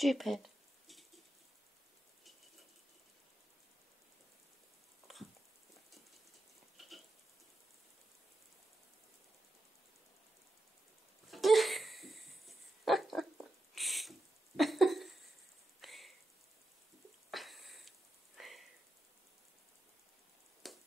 stupid.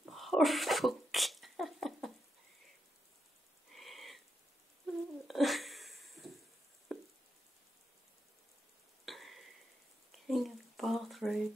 Horrible King of the bathroom.